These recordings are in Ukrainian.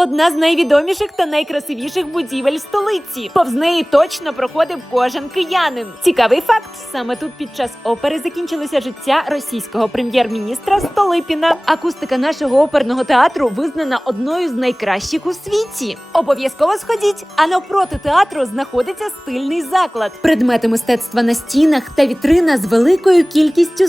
одна з найвідоміших та найкрасивіших будівель столиці. Повз неї точно проходив кожен киянин. Цікавий факт: саме тут під час опери закінчилося життя російського прем'єр-міністра Столипіна. Акустика нашого оперного театру визнана одною з найкращих у світі. Обов'язково сходіть. А навпроти театру знаходиться стильний заклад, предмети мистецтва на стінах та вітрина з великою кількістю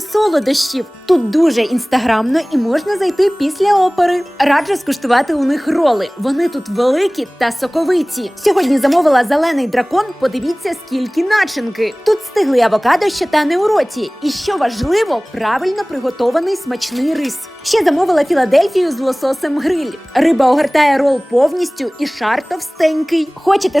солодощів. Тут дуже інстаграмно і можна зайти після опери. Раджу скуштувати у них роли. Вони тут великі та соковиті. Сьогодні замовила зелений дракон. Подивіться, скільки начинки. Тут стиглий авокадо, що тане у роті. І що важливо, правильно приготований смачний рис. Ще замовила Філадельфію з лососем гриль. Риба огортає рол повністю і шар товстенький. Хочете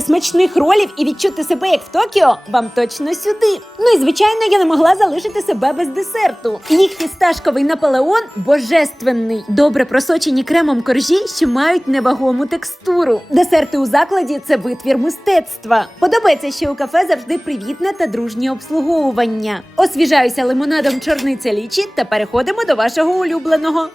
смачних ролів і відчути себе як в Токіо? Вам точно сюди. Ну і звичайно, я не могла залишити себе без десерту. Їх фісташковий наполеон божественний, добре просочені кремом коржі, що мають невагому текстуру. Десерти у закладі це витвір мистецтва. Подобається, що у кафе завжди привітне та дружнє обслуговування. Освіжаюся лимонадом чорниця лічі та переходимо до вашого улюбленого.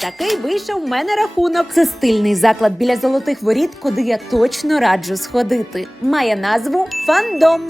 Такий вийшов в мене рахунок. Це стильний заклад біля золотих воріт, куди я точно раджу сходити. Має назву Фандом.